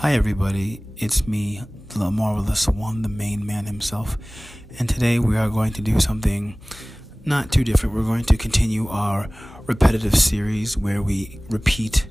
Hi, everybody. It's me, the marvelous one, the main man himself. And today we are going to do something not too different. We're going to continue our repetitive series where we repeat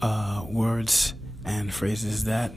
uh, words and phrases that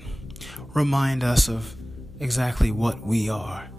remind us of exactly what we are.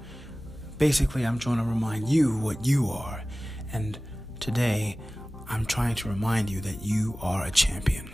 Basically, I'm trying to remind you what you are. And today, I'm trying to remind you that you are a champion.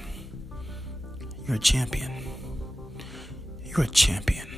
You're a champion. You're a champion.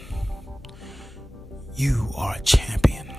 You are a champion.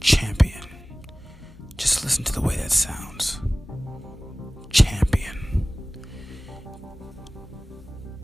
Champion. Just listen to the way that sounds. Champion.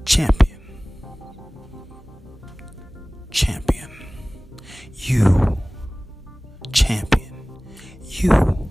Champion. Champion. You. Champion. You.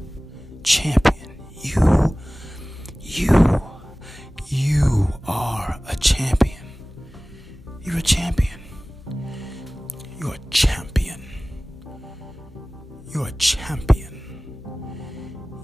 You're a champion.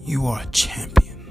You are a champion.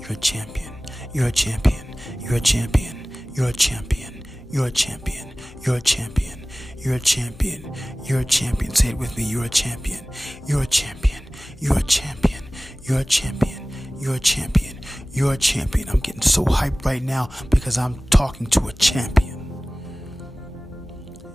You're a champion. You're a champion. You're a champion. You're a champion. You're a champion. You're a champion. You're a champion. You're a champion. Say it with me. You're a champion. You're a champion. You're a champion. You're a champion. You're a champion. You're a champion. I'm getting so hyped right now because I'm talking to a champion.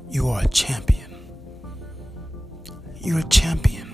You are a champion. You're a champion.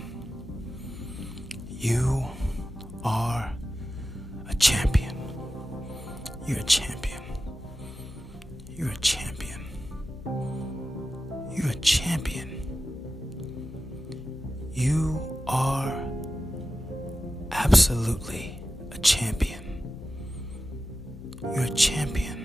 You are a champion. You're a champion. You're a champion. You're a champion. You are absolutely a champion. You're a champion.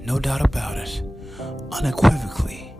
No doubt about it. Unequivocally,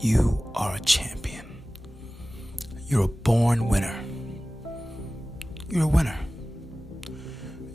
you are a champion. You're a born winner. You're a winner.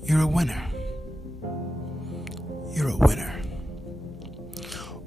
You're a winner. You're a winner.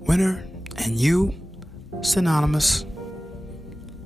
Winner and you, synonymous,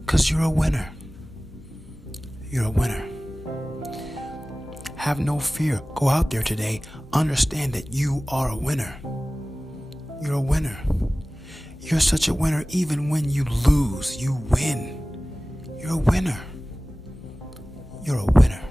because you're a winner. You're a winner. Have no fear. Go out there today. Understand that you are a winner. You're a winner. You're such a winner even when you lose, you win. You're a winner. You're a winner.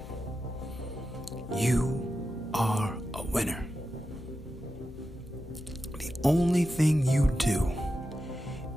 You are a winner. The only thing you do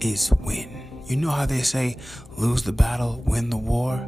is win. You know how they say, lose the battle, win the war?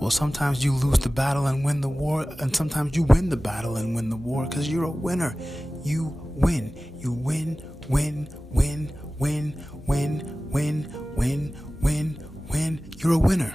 Well, sometimes you lose the battle and win the war, and sometimes you win the battle and win the war because you're a winner. You win. You win, win, win, win, win, win, win, win, win. You're a winner.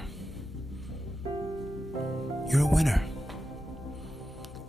You're a winner.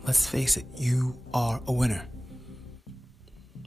Let's face it, you are a winner.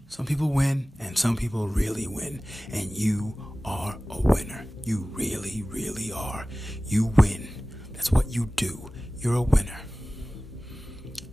Some people win and some people really win, and you are a winner. You really, really are. You win. That's what you do. You're a winner.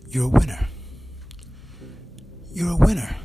You're a winner. You're a winner.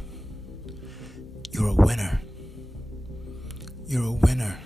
You're a winner. You're a winner.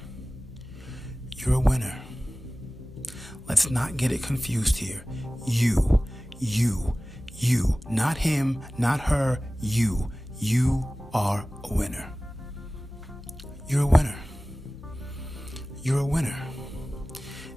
You're a winner. Let's not get it confused here. You, you, you, not him, not her, you. You are a winner. You're a winner. You're a winner.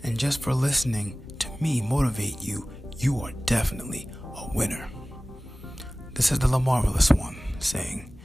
And just for listening to me motivate you, you are definitely a winner. This is the La Marvelous One saying,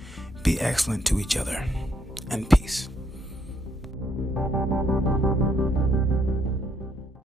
Be excellent to each other and peace. Thank you.